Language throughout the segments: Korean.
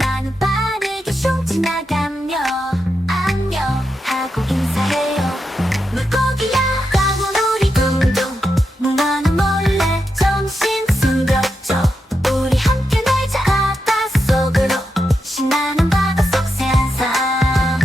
나는 빠르게 슝 지나가며 안녕 하고 인사해요. 물고기야 까고 놀이 둥둥. 문어는 몰래 정신 숨겼죠. 우리 함께 날자 바닷속으로. 신나는 바닷속 세상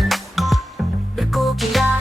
물고기야.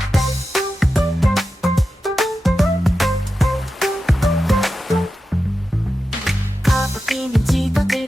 거북이는 집어들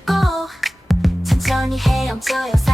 hey, I'm sorry.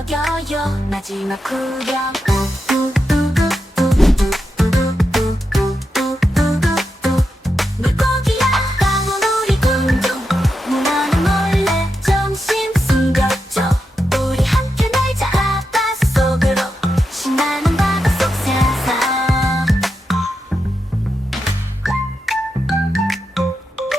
속여요. 마지막 구경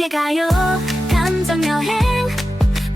훅게 가요. 감정 여행.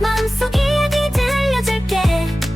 마음속 이야기 들려줄게.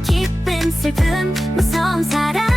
기쁨 슬픔 무서운 사랑.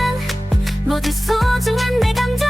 모두 소중한 내 감정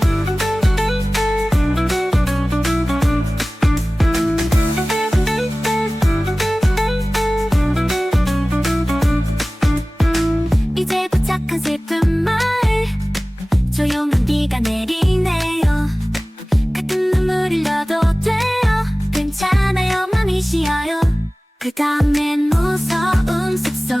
그 다음엔 무서운 숲속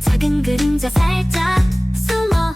작은 그림자 살짝 숨어.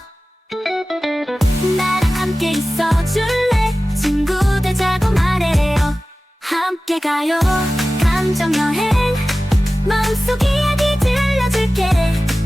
나랑 함께 있어줄래? 친구 되자고 말해요. 함께 가요. 감정 여행. 마음속 이야기 들려줄게.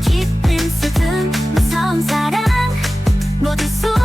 기쁜 슬픔 무서운 사랑. 모두 소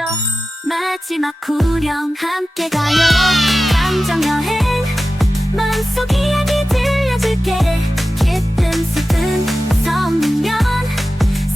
감싸요. 마지막 구령 함께 가요. 감정 여행 마음속 이야기 들려줄게. 슬픔 무서운 면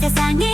세상이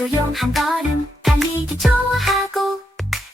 조용한 걸음 달리기 좋아하고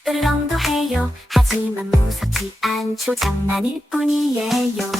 으르렁도 해요. 하지만 무섭지 않죠. 장난일 뿐이에요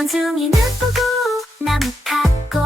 원숭이는 보고 나무 탔고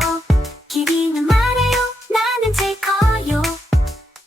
기린은 말해요. 나는 제일 커요.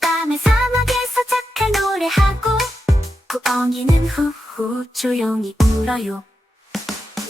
밤에 사막에서 착한 노래하고 구엉이는 후후 조용히 울어요.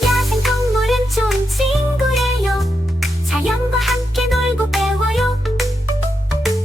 야생 동물은 좋은 친구예요. 자연과 함께 놀고 배워요.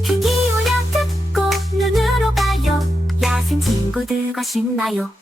귀 기울여 듣고 눈으로 봐요. 야생 친구들과 신나요